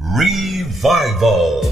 Revival.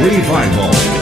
Revival.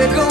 Go.